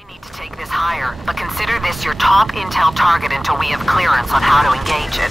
I need to take this higher, but consider this your top intel target until we have clearance on how to engage it.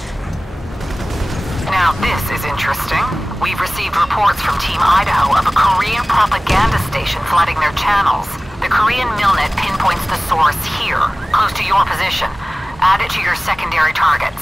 Now, this is interesting. We've received reports from Team Idaho of a Korean propaganda station flooding their channels. The Korean Milnet pinpoints the source here, close to your position. Add it to your secondary targets.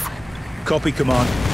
Copy, Command.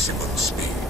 maximum speed.